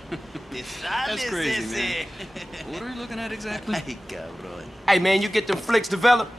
That's crazy, man. What are you looking at exactly? Ay, cabrón. Hey, man, you get them flicks developed?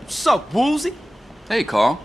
What's up, Woozie? Hey, Carl.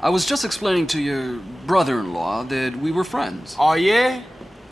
I was just explaining to your brother-in-law that we were friends. Oh, yeah?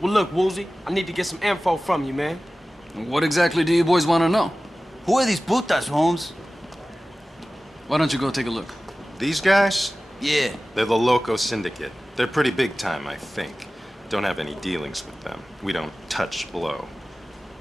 Well, look, Woozie, I need to get some info from you, man. What exactly do you boys want to know? Who are these putas, Holmes? Why don't you go take a look? These guys? Yeah. They're the Loco Syndicate. They're pretty big time, I think. Don't have any dealings with them. We don't touch blow.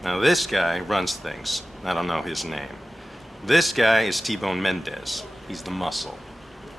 Now, this guy runs things. I don't know his name. This guy is T-Bone Mendez. He's the muscle.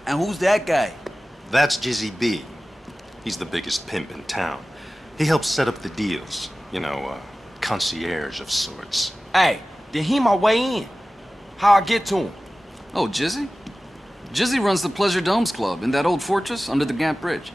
And who's that guy? That's Jizzy B. He's the biggest pimp in town. He helps set up the deals. You know, uh, concierge of sorts. Hey, did he my way in? How I get to him? Oh, Jizzy? Jizzy runs the Pleasure Domes Club in that old fortress under the Gant Bridge.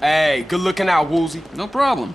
Hey, good looking out, Woozie. No problem.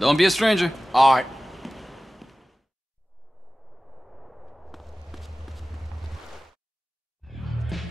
Don't be a stranger. All right.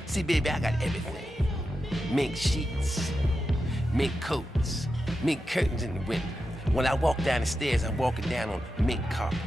See, baby, I got everything. Mink sheets, mink coats, mink curtains in the window. When I walk down the stairs, I'm walking down on mink carpet.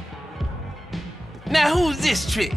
Now, who's this trick?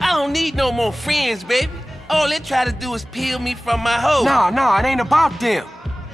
I don't need no more friends, baby. All they try to do is peel me from my hoe. Nah, nah, it ain't about them.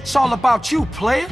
It's all about you, player.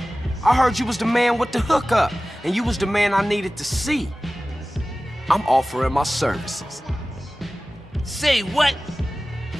I heard you was the man with the hookup, and you was the man I needed to see. I'm offering my services. Say what?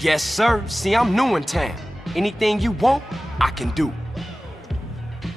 Yes, sir. See, I'm new in town. Anything you want, I can do.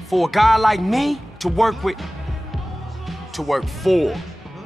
For a guy like me to work with, to work for,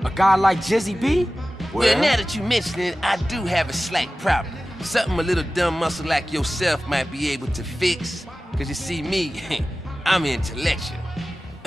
a guy like Jizzy B, Well, now that you mention it, I do have a slight problem. Something a little dumb muscle like yourself might be able to fix. Cause you see me, I'm intellectual.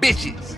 Bitches,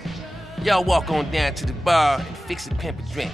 y'all walk on down to the bar and fix a pimp a drink.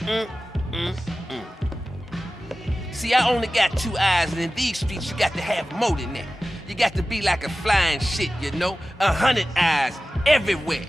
Mm, mm, mm. See, I only got two eyes, and in these streets, you got to have more than that. You got to be like a flying shit, you know? A hundred eyes everywhere.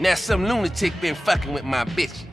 Now some lunatic been fucking with my bitches.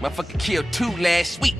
Motherfucker killed two last week.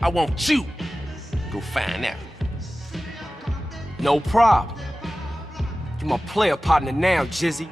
I want you go find out. no problem. You my player partner now, Jizzy.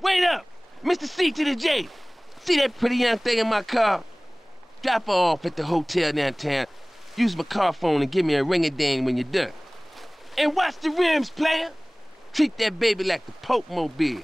Wait up! Mr. C to the J. See that pretty young thing in my car? Drop her off at the hotel downtown. Use my car phone and give me a ring-a-ding when you're done. And watch the rims, player. Treat that baby like the Pope Mobile.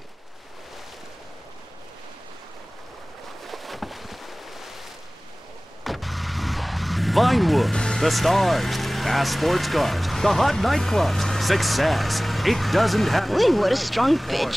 Vinewood, the stars, fast sports cars, the hot nightclubs, success. It doesn't happen. Uy, what a strong bedroom.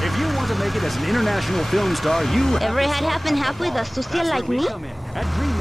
Does it? If you want to make it as an international film star, you Ever had half and half with a sucia like me?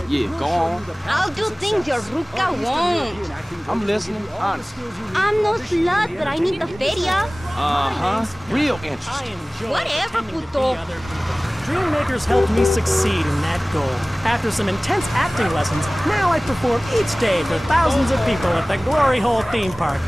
Yeah, go on. I'll do things your ruca won't. I'm listening, honest. I'm no slut, but I need the feria. Uh-huh. Real interest. Whatever, puto. Dreammakers helped me succeed in that goal. After some intense acting lessons, now I perform each day for thousands of people at the Glory Hole theme park.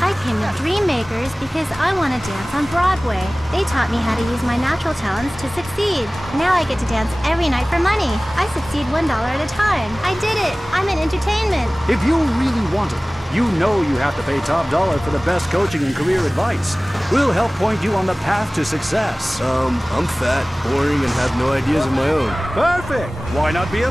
I came to Dreammakers because I want to dance on Broadway. They taught me how to use my natural talents to succeed. Now I get to dance every night for money. I succeed one dollar at a time. I did it. I'm in entertainment. If you really want it, you know you have to pay top dollar for the best coaching and career advice. We'll help point you on the path to success. Um, I'm fat, boring, and have no ideas of my own. Perfect! Why not be a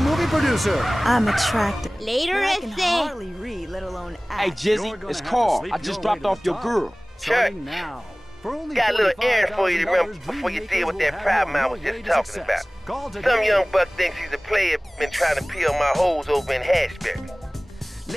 movie producer? I'm attracted. Later, I can ese. hardly read, let alone Hey, act. You're Jizzy, it's Carl. I just dropped off your top. girl. Starting now. For only Got a little errand for you to remember before you deal with that problem I was just no way to talking about. Some young buck thinks he's a player, been trying to peel my hoes over in Hashbury.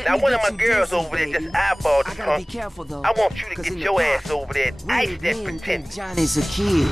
Now one of my girls over there just eyeballed the punk. careful though. I want you to get your ass over there and ice that pretender. Johnny's a kid.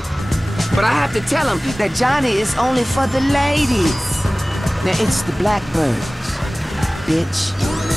But I have to tell him that Johnny is only for the ladies. Now it's the Blackbirds, bitch.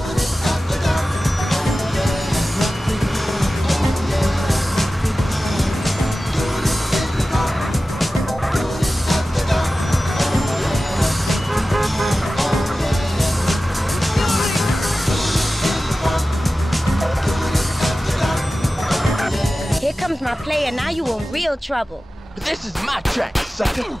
My player, now you in real trouble. This is my track, sucker.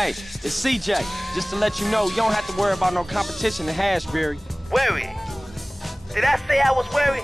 Hey, it's CJ. Just to let you know, you don't have to worry about no competition in Hashbury. Worried? Did I say I was worried?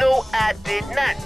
No, I did not.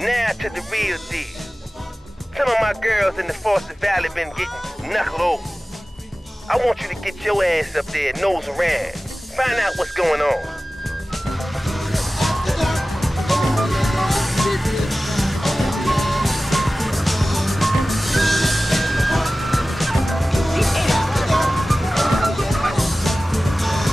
Now to the real deal. Some of my girls in the Foster Valley been getting knuckle over. I want you to get your ass up there, nose around. Find out what's going on.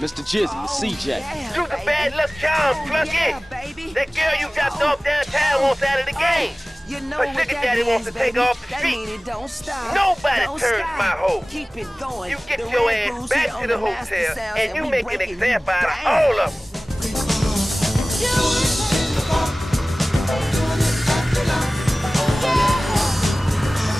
Mr. Jizzy, it's CJ. Oh, yeah, You the bad luck charm, flunky. That girl you dropped oh. off downtown wants out of the oh, game. You know But sugar that daddy wants means, to take off the That street. don't stop. Nobody Don't turns stop. my hoe. Keep it going. You get The your ass back to the hotel Sounds, and you make an example out of all of them.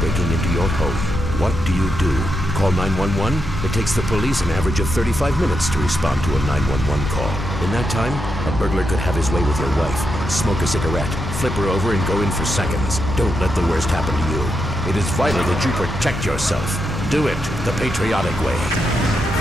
Breaking into your home. What do you do? Call 911? It takes the police an average of 35 minutes to respond to a 911 call. In that time, a burglar could have his way with your wife, smoke a cigarette, flip her over, and go in for seconds. Don't let the worst happen to you. It is vital that you protect yourself. Do it the patriotic way.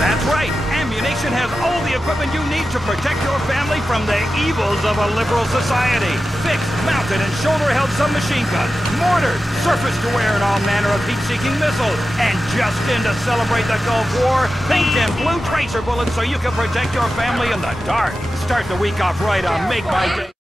That's right. Ammu-Nation has all the equipment you need to protect your family from the evils of a liberal society. Fixed, mounted, and shoulder-held submachine guns, mortars, surface-to-air, and all manner of heat-seeking missiles. And just in to celebrate the Gulf War, pink and blue tracer bullets so you can protect your family in the dark. Start the week off right on Make My Day.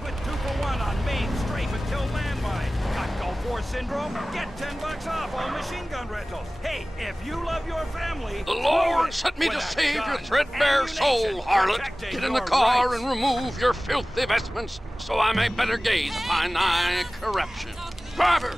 Put two for one on main strafe and kill landmine. Got Gulf War syndrome? Get ten bucks off all machine gun rentals. Hey, if you love your family, The Lord sent me to save your threadbare soul, harlot. Get in the car and remove your filthy vestments, so I may better gaze upon thy corruption. Driver,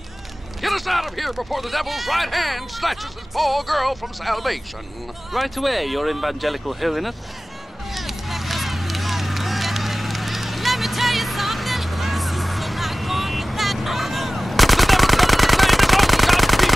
get us out of here before the devil's right hand snatches this poor girl from salvation. Right away, your evangelical holiness. Let me tell you something. This is not going with that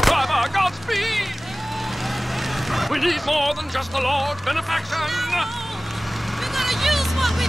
Driver, Godspeed! We need more than just the Lord's benefaction. We're gonna use what we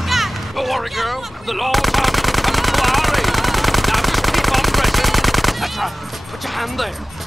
worry, girl. The Lord's army will come to our aid. Now just keep on pressing. That's right. Put your hand there.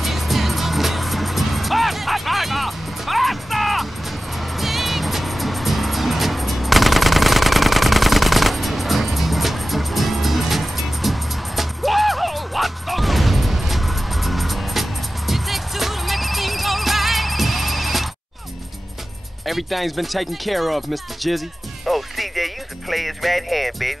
Everything's been taken care of, Mr. Jizzy. Oh, CJ, you's the player's right hand, baby.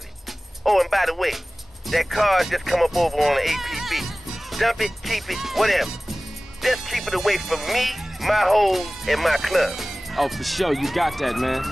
Oh, and by the way, that car's just come up over on the APB. Dump it, keep it, whatever. Just keep it away from me, my hoes, and my club. Oh, for sure, you got that, man.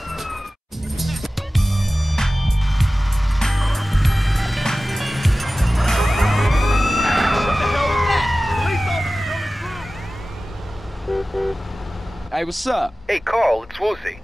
Hey, what's up? Hey, Carl, it's Woozie.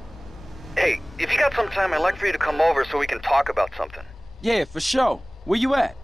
Hey, if you got some time, I'd like for you to come over so we can talk about something. Yeah, for sure. Where you at?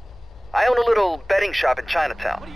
I own a little betting shop in Chinatown.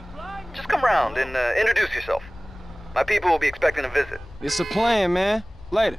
Just come round and uh, introduce yourself. My people will be expecting a visit. It's a plan, man. Later.